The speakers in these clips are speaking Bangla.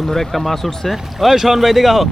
বন্ধুরা, একটা মাছ উঠছে। ওই শোন ভাই দিকে আহো।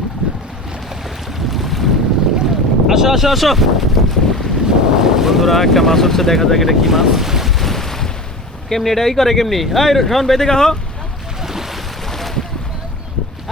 আসো আসো আসো। বন্ধুরা, একটা মাছ উঠছে, দেখা যাক এটা কি মাছ। কেমনি, এটা ই করে কেমনি? এই শোন ভাই দিকে আহো।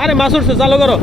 আরে, মাছ উঠছে, চালু করো।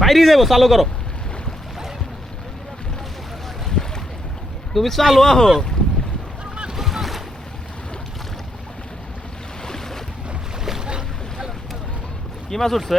বাইরে যাব, চালু করো। তুমি চালু আহো। কি মাছ উঠছে?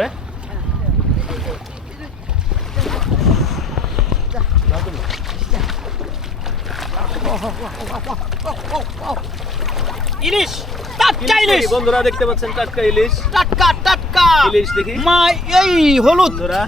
ইলিশ টাটকা ইলিশ বন্ধুরা দেখতে পাচ্ছেন টাটকা ইলিশ। টাটকা টাটকা। ইলিশ দেখি। মা এই হলুদ। বন্ধুরা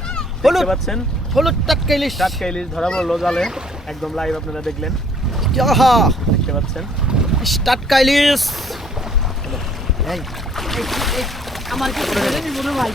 হলুদ। দেখতে পাচ্ছেন? হলুদ টাটকা ইলিশ। টাটকা ইলিশ ধরা পড়ল জালে। একদম লাইভ আপনারা দেখলেন। আহা। দেখতে পাচ্ছেন। টাটকা ইলিশ। এই আমার কি করে বলো ভাই।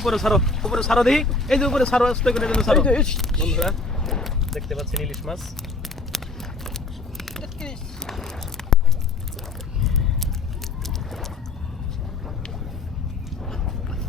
উপরে সারো উপরে সারো দেখি। এই যে উপরে সারো আস্তে করে যেন সারো। এই যে, ইস, বন্ধুরা দেখতে পাচ্ছেন ইলিশ মাছ।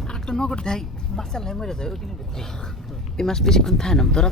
আরেকটা নগর দেয় বাচ্চা লাই মরে যায় ওইখানে এই মাছ বেশিক্ষণ থাকে না ধরা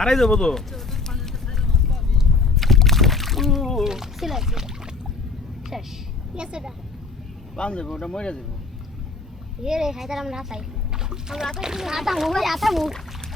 আড়াই যাব তো। সিলাইছি শেষ। গেছে এটা বাম যাব ওটা মরে যাব এ রে মুখ আতা মুখ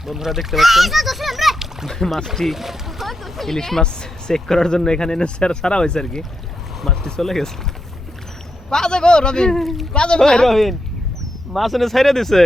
বন্ধুরা দেখতে পাচ্ছেন? মাছটি ইলিশ মাছ চেক করার জন্য এখানে এনে সার- সারা হয়েছে আর কি। মাছটি চলে গেছে। পা যাব রবিন। যাব ওই রবিন মাছ এনে ছাইরে দিছে।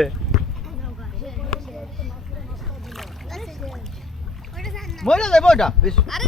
মরে যাব ওটা আরে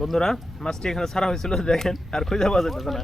বন্ধুরা, মাছটি এখানে ছাড়া হয়েছিল, দেখেন, আর খুঁজে পাওয়া যেতেছে না।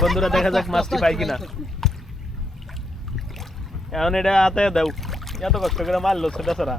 বন্ধুরা, দেখা যাক মাছটি পাই কিনা। এখন এটা হাতে দাও। এত কষ্ট করে মারলো ছোটা ছোড়া।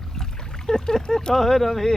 রবি।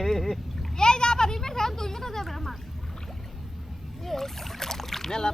মেলা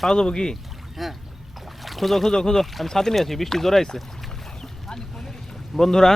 পাওয়া যাব কি? হ্যাঁ। খুঁজো খুঁজো খুঁজো। আমি ছাতি নিয়ে আছি বৃষ্টি জোরাইছে বন্ধুরা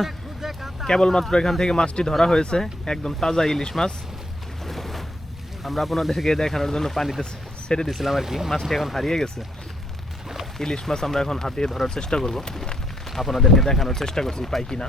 কেবলমাত্র এখান থেকে মাছটি ধরা হয়েছে একদম তাজা ইলিশ মাছ। আমরা আপনাদেরকে দেখানোর জন্য পানিতে ছেড়ে দিয়েছিলাম আর কি। মাছটি এখন হারিয়ে গেছে। ইলিশ মাছ আমরা এখন হাতিয়ে ধরার চেষ্টা করব। আপনাদেরকে দেখানোর চেষ্টা করছি পাই কি না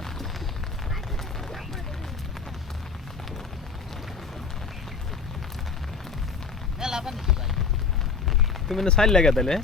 তুমি না সাইড লাগা তাহলে।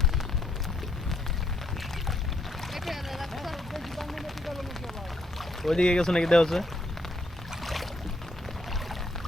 ওইদিকে গেছো নাকি দেওয়া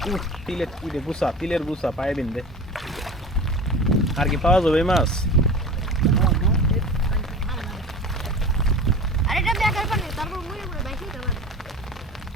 উহ, তিলের কি রে বুসা তিলের বুসা পায়ে বিন্দে আর কি পাওয়া যাবে এই মাছ?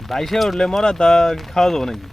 বাইশে উঠলে মরা তা খাওয়া যাব নাকি?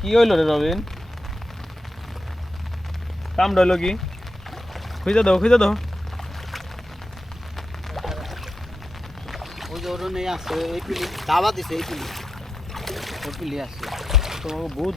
কি হইল রে রবিন? কাম রইল কি? খুঁজে দাও খুঁজে দাও। আছে এই পিলি দাবা দিছে এই পিলি। ওই পিলি আছে। তোমাকে বহুত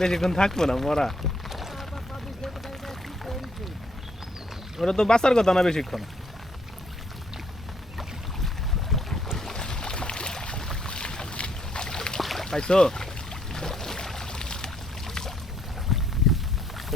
বেশিক্ষণ থাকব না মরা। ওরা তো বাঁচার কথা না বেশিক্ষণ। পাইছো?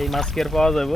এই মাছ কি আর পাওয়া যাব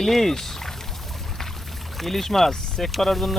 ইলিশ। ইলিশ মাছ চেক করার জন্য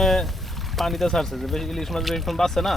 পানিতে ছাড়ছে যে বেশি ইলিশ মাছ বেশিক্ষণ বাঁচে না।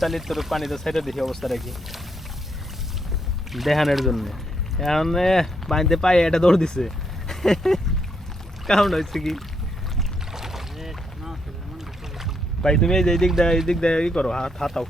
চালিয়ে তোর পানিতে ছেড়ে দেখি অবস্থা রাখি। দেখানোর জন্য। এখন পানিতে পায়ে এটা দৌড় দিছে। কেমন হয়েছে কি? ভাই, তুমি এই দিক দেয় এই দিক দেয় ই করো, হাত হাতাও।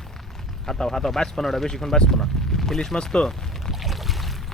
হাতাও হাতাও, বাঁচবো না ওটা, বেশিক্ষণ বাঁচবো না। ইলিশ মাছ তো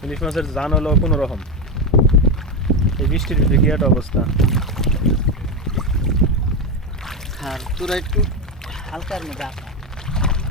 ইলিশ মাছের জান হলো কোনো রকম। এই বৃষ্টির ভিতরে কি একটা অবস্থা আর তোরা একটু হালকার মধ্যে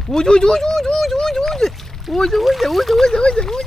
উই উই উই উই উই উই উই উই উই উই উই উই উই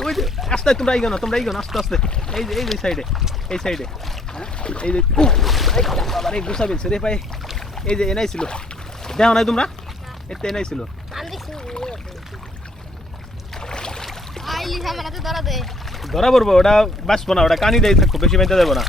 উই আস্তে তোমরা আইগো না তোমরা আইগো না আস্তে আস্তে এই যে এই যে সাইডে এই সাইডে এই যে উ এই বাবা রে গুছা বেলছে রে ভাই এই যে এনাই ছিল দেখো নাই তোমরা এতে এনাই ছিল আইলি আমার হাতে ধরা দে ধরা পড়ব ওটা বাঁচবো না, ওটা কানি দেয় থাকব, বেশি বাইতে যাব না।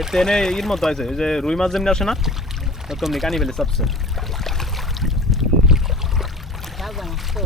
এতে এনে ইর মতো আছে যে রুই মাছ যেমনি আসে না তেমনি কানি ফেলে সবসে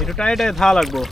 একটু টাইটে ধা লাগবো।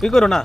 কা করো না?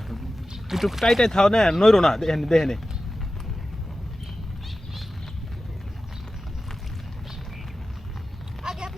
একটু টাইটাই থাও না নইরো না দেখেনে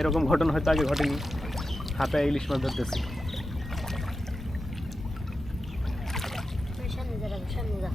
এরকম ঘটনা হয়তো আগে ঘটেনি। হাতে ইলিশ মাছ ধরতেছি।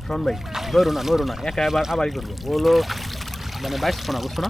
শোন ভাই নইরো না নইরো না, একা এবার আবারই করব। ওগুলো মানে বাইশশো না বুঝছ না?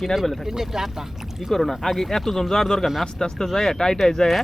কিনার বেলা। কি করো না, আগে এত জন যাওয়ার দরকার না আস্তে আস্তে যায় টাইটাই যায়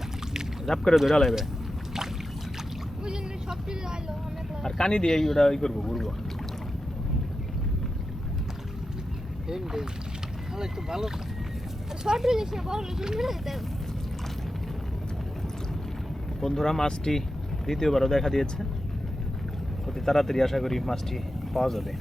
ঝাপ করে ধরে লাগবে আর কানি দিয়ে ওটা ই করব, ঘুরবো। তাহলে একটু ভালো বন্ধুরা মাছটি দ্বিতীয়বারও দেখা দিয়েছে। অতি তাড়াতাড়ি আশা করি মাছটি পাওয়া যাবে।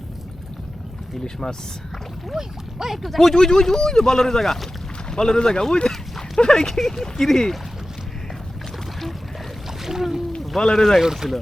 ইলিশ মাছ। উই উই উই উই বলরে জায়গা বলরে জায়গা উই কি রে? বলরে জায়গা উঠছিল।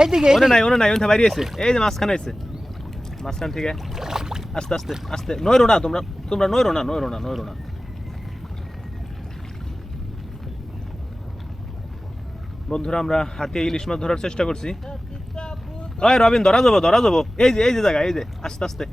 এইদিকে ওনে নাই ওনে নাই ওনে বাইরে আছে এই যে মাঝখানে আছে মাঝখান থেকে আস্তে আস্তে আস্তে। নইরো না তোমরা তোমরা নইরো না নইরো না নইরো না। বন্ধুরা আমরা হাতে ইলিশ মাছ ধরার চেষ্টা করছি। ওই রবিন ধরা যাব ধরা যাব। এই যে এই যে জায়গা এই যে আস্তে আস্তে।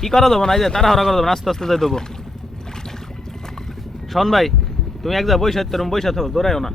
কি করা যাব না এই যে তারা হরা করা না, আস্তে আস্তে যাই দেবো। শোন ভাই, তুমি এক যা বৈশাখ তেরম বৈশাখ থাকো, দৌড়াইও না।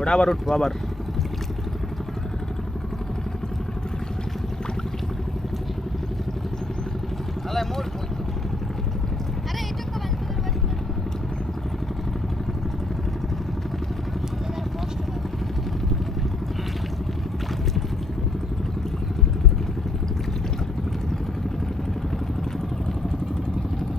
ওটা আবার উঠবো, আবার। মোট কই তো? আরে এটা তো বাজ করে বাজ করে এবার কষ্ট হয়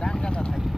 ডাঙ্গাটা থাকে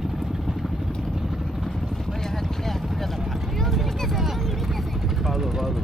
ওই হাত দিয়ে ডাঙ্গাটা থাকে নিয়ম লিখেছে নিয়ম লিখেছে পাবো পাবো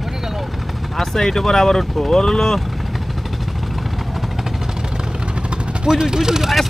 কোনে গেল আস্তে এইটা পরে আবার উঠবো। ওর হলো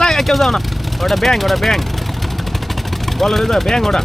আয়, কেউ যাও না। ওটা ব্যাং ওটা ব্যাং বলো রে ব্যাং ওটা।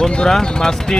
বন্ধুরা মাছটি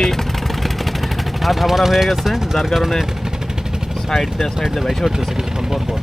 আধা মারা হয়ে গেছে যার কারণে সাইড দিয়ে সাইড দিয়ে বাইশে উঠতেছে কিছুক্ষণ পর পর।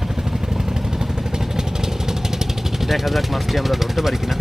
দেখা যাক মাছটি আমরা ধরতে পারি কিনা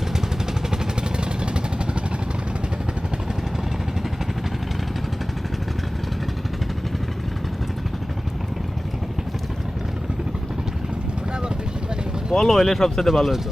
ওটা আবার বেশি পানি হবে না। পলো এলে সবচেয়ে ভালো হতো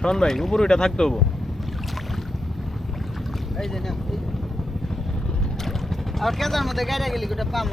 শোন ভাই উপরে ওইটা থাকতে হব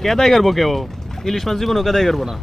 কেদাই করব কেউ? ইলিশ মাছ জীবনও কেদাই করব না।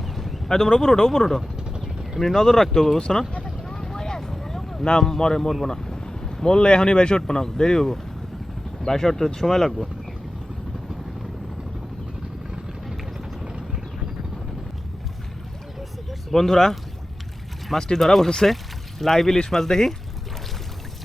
আর তোমরা উপর ওঠো উপর ওঠো। তুমি নজর রাখতে হবে বুঝছ না? না মরে মরবো না। মরলে এখনই বাইশে উঠবো না দেরি হব বাইশে উঠতে সময় লাগবো। বন্ধুরা মাছটি ধরা বসেছে। লাইভ ইলিশ মাছ দেখি।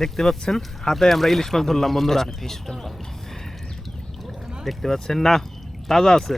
দেখতে পাচ্ছেন হাতে আমরা ইলিশ মাছ ধরলাম বন্ধুরা। দেখতে পাচ্ছেন না তাজা আছে।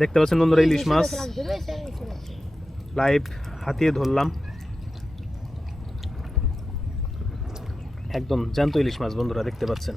দেখতে পাচ্ছেন বন্ধুরা ইলিশ মাছ। লাইভ হাতিয়ে ধরলাম। একদম জ্যান্ত ইলিশ মাছ বন্ধুরা দেখতে পাচ্ছেন।